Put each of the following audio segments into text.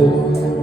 before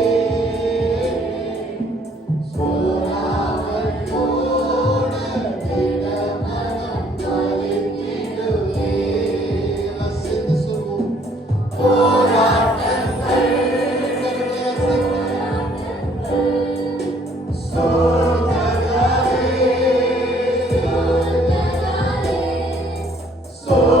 for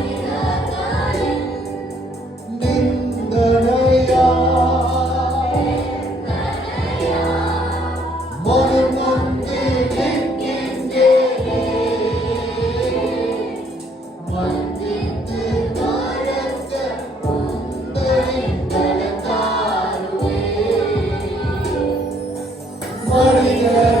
Holy Ghost.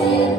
see.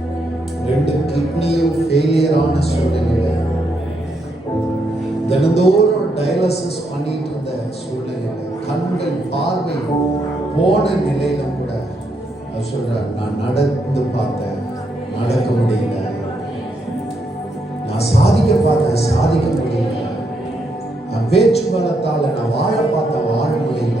பேச்சு பலத்தால் நான் வாழ பார்த்த வாழ முடியல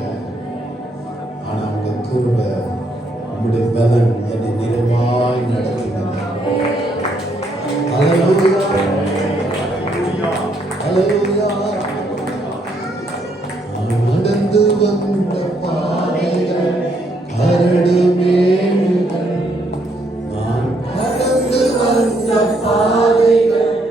ஆனா உங்க குருவ உங்களுடைய பலன் என்னை நிறைவாய் நடத்துகிறது Hallelujah. Hallelujah.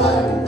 Lord.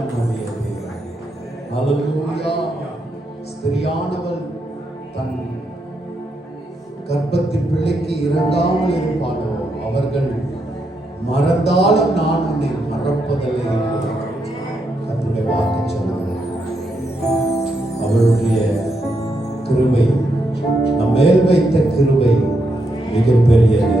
மிகப்பெரியது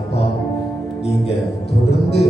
அப்பா நீங்க தொடர்ந்து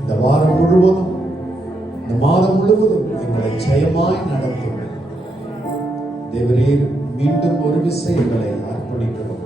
இந்த வாரம் முழுவதும் இந்த மாதம் முழுவதும் எங்களை ஜெயமாய் நடத்தும் தேவரீர் மீண்டும் ஒரு விசை எங்களை அர்ப்பணிக்கிறோம்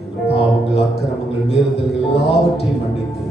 எங்கள் பாவங்கள் அக்கிரமங்கள் மீறுதல்கள் எல்லாவற்றையும் மன்னித்து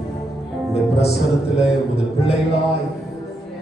இந்த பிரசனத்தில் உமது பிள்ளைகளாய்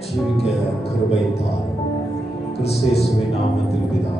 ஜீவிக்க கிருபை தாரும். கிறிஸ்தேசுவின் நாமத்தில் பிதாவே.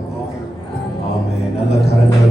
நல்ல கரங்களை